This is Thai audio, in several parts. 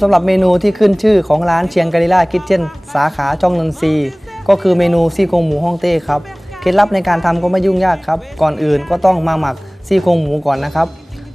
สำหรับเมนูที่ขึ้นชื่อของร้านเชียงกาลิล่าคิทเช่นสาขาช่องนนทรีก็คือเมนูซี่โครงหมูฮ่องเต้ครับเคล็ดลับในการทำก็ไม่ยุ่งยากครับ ก่อนอื่นก็ต้องมาหมักซี่โครงหมูก่อนนะครับ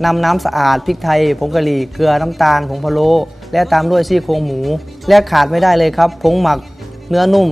นำน้ำสะอาดพริกไทยผงกะหรี่เกลือน้ำตาลผงพะโล้และตามด้วยซี่โครงหมู และขาดไม่ได้เลยครับผงหมักเนื้อนุ่ม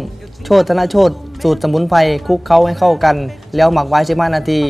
โชตธนโชต สูตรสมุนไพรคลุกเคล้าให้เข้ากัน แล้วหมักไว้15นาที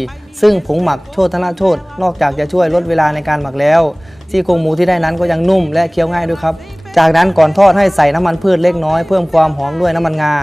ซึ่งผงหมักโชตธนโชตนอกจากจะช่วยลดเวลาในการหมักแล้วซี่โครงหมูที่ได้นั้นก็ยังนุ่มและเคี้ยวง่ายด้วยครับ จากนั้นก่อนทอดให้ใส่น้ำมันพืชเล็กน้อยเพิ่มความหอมด้วยน้ำมันงา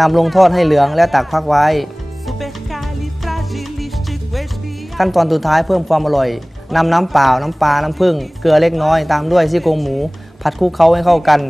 นำลงทอดให้เหลืองและตักพักไว้ ขั้นตอนสุดท้ายเพิ่มความอร่อยนำน้ำเปล่า น้ำปลา น้ำผึ้ง เกลือเล็กน้อย ตามด้วยซี่โครงหมู ผัดคลุกเคล้าให้เข้ากัน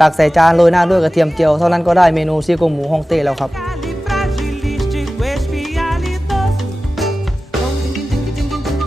ตักใส่จานโรยหน้าด้วยกระเทียมเจียวเท่านั้นก็ได้เมนูซี่โครงหมูฮ่องเต้แล้วครับ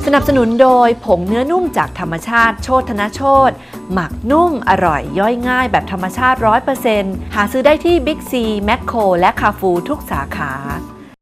สนับสนุนโดยผงเนื้อนุ่มจากธรรมชาติโชตธนโชตหมักนุ่มอร่อยย่อยง่ายแบบธรรมชาติ 100%หาซื้อได้ที่บิ๊กซีแมคโครและคาฟูทุกสาขา